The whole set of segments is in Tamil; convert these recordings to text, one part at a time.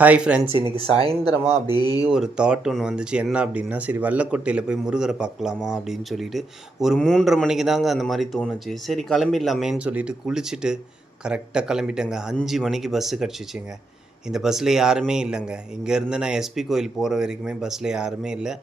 ஹாய் ஃப்ரெண்ட்ஸ் இன்றைக்கி சாயந்தரமாக அப்படியே ஒரு தாட் ஒன்று வந்துச்சு. என்ன அப்படின்னா சரி வல்லக்கோட்டையில் போய் முருகரை பார்க்கலாமா அப்படின்னு சொல்லிட்டு ஒரு மூன்றரை மணிக்கு தாங்க அந்த மாதிரி தோணுச்சு. சரி கிளம்பிடலாமேன்னு சொல்லிட்டு குளிச்சுட்டு கரெக்டாக கிளம்பிட்டேங்க. அஞ்சு மணிக்கு பஸ்ஸு கிடச்சிச்சிங்க. இந்த பஸ்ஸில் யாருமே இல்லைங்க. இங்கேருந்து நான் எஸ்பி கோயில் போகிற வரைக்குமே பஸ்ஸில் யாருமே இல்லை.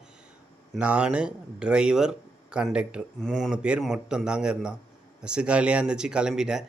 நான் டிரைவர் கண்டக்டர் மூணு பேர் மட்டும் தாங்க இருந்தான் பஸ்ஸு காலியாக இருந்துச்சு கிளம்பிட்டேன்.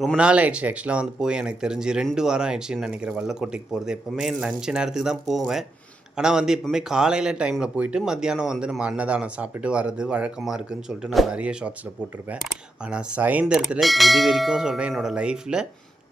ரொம்ப நாள் ஆயிடுச்சு. ஆக்சுவலாக வந்து போய் எனக்கு தெரிஞ்சு ரெண்டு வாரம் ஆயிடுச்சுன்னு நினைக்கிறேன். வல்லக்கோட்டைக்கு போகிறது எப்போவுமே நினச்ச நேரத்துக்கு தான் போவேன். ஆனால் வந்து எப்போவுமே காலையில் டைமில் போயிட்டு மத்தியானம் வந்து நம்ம அன்னதானம் சாப்பிட்டு வர்றது வழக்கமாக இருக்குதுன்னு சொல்லிட்டு நான் நிறைய ஷார்ட்ஸில் போட்டிருப்பேன். ஆனால் சாயந்தரத்தில் இது வரைக்கும் சொல்கிறேன் என்னோடய லைஃப்பில்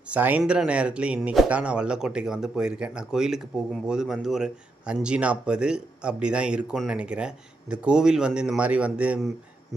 சாயந்தர நேரத்தில் இன்றைக்கி தான் நான் வல்லக்கோட்டைக்கு வந்து போயிருக்கேன். நான் கோயிலுக்கு போகும்போது வந்து ஒரு அஞ்சு நாற்பது அப்படி தான் இருக்கும்னு நினைக்கிறேன். இந்த கோவில் வந்து இந்த மாதிரி வந்து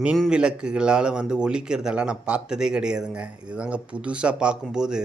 மின் விளக்குகளால் வந்து ஒழிக்கிறதெல்லாம் நான் பார்த்ததே கிடையாதுங்க. இதுதாங்க புதுசாக பார்க்கும்போது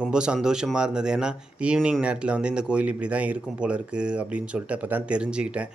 ரொம்ப சந்தோஷமாக இருந்தது. ஏன்னா ஈவினிங் நேரத்தில் வந்து இந்த கோயில் இப்படி தான் இருக்கும் போல இருக்குது அப்படின்னு சொல்லிட்டு அப்போ தான் தெரிஞ்சுக்கிட்டேன்.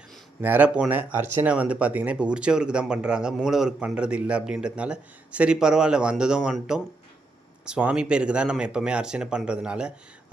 நேராக போனேன் அர்ச்சனை வந்து பார்த்திங்கன்னா இப்போ உற்சவருக்கு தான் பண்ணுறாங்க மூலவருக்கு பண்ணுறது இல்லை அப்படின்றதுனால சரி பரவாயில்ல வந்ததும் வந்துட்டோம். சுவாமி பேருக்கு தான் நம்ம எப்போவுமே அர்ச்சனை பண்ணுறதுனால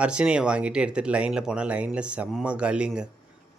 அர்ச்சனையை வாங்கிட்டு எடுத்துகிட்டு லைனில் போனால் லைனில் செம்ம காலிங்க.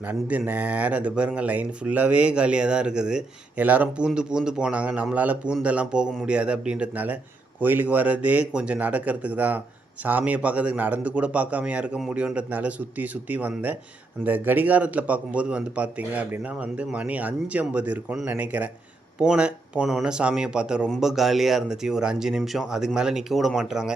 நந்து நேரம் அது பாருங்கள் லைன் ஃபுல்லாகவே காலியாக தான் இருக்குது. எல்லோரும் பூந்து பூந்து போனாங்க. நம்மளால் பூந்தெல்லாம் போக முடியாது அப்படின்றதுனால கோயிலுக்கு வர்றதே கொஞ்சம் நடக்கிறதுக்கு தான். சாமியை பார்க்கறதுக்கு நடந்து கூட பார்க்காமையா இருக்க முடியுன்றதுனால சுற்றி சுற்றி வந்தேன். அந்த கடிகாரத்தில் பார்க்கும்போது வந்து பார்த்தீங்க அப்படின்னா வந்து மணி அஞ்சு ஐம்பது இருக்கும்னு நினைக்கிறேன். போனேன். போனோடனே சாமியை பார்த்தேன். ரொம்ப காலியாக இருந்துச்சு. ஒரு அஞ்சு நிமிஷம். அதுக்கு மேலே நிற்க விட மாட்டுறாங்க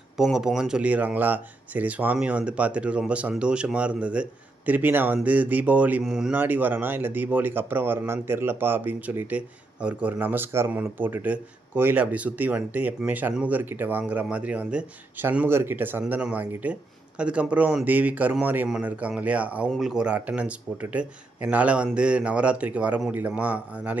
போங்க போங்கன்னு சொல்லிடுறாங்களா? சரி சுவாமியை வந்து பார்த்துட்டு ரொம்ப சந்தோஷமாக இருந்தது. திருப்பி நான் வந்து தீபாவளி முன்னாடி வரேனா இல்லை தீபாவளிக்கு அப்புறம் வரேனான்னு தெரிலப்பா அப்படின்னு சொல்லிட்டு அவருக்கு ஒரு நமஸ்காரம் ஒன்று போட்டுட்டு கோயிலை அப்படி சுற்றி வந்துட்டு எப்பவுமே சண்முகர்கிட்ட வாங்குற மாதிரி வந்து சண்முகர்கிட்ட சந்தனம் வாங்கிட்டு அதுக்கப்புறம் தேவி கருமாரி அம்மன் இருக்காங்க இல்லையா அவங்களுக்கு ஒரு அட்டண்டன்ஸ் போட்டுட்டு என்னால் வந்து நவராத்திரிக்கு வர முடியலம்மா அதனால்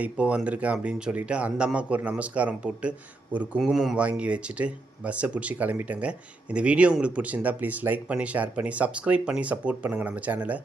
இப்போ வந்திருக்கேன் அப்படின்னு சொல்லிட்டு அந்த அம்மாவுக்கு ஒரு நமஸ்காரம் போட்டு ஒரு குங்குமம் வாங்கி வச்சுட்டு பஸ்ஸை பிடிச்சி கிளம்பிட்டேங்க. இந்த வீடியோ உங்களுக்கு பிடிச்சிருந்தா ப்ளீஸ் லைக் பண்ணி ஷேர் பண்ணி சப்ஸ்கிரைப் பண்ணி சப்போர்ட் பண்ணுங்கள் நம்ம சேனலை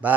பாய்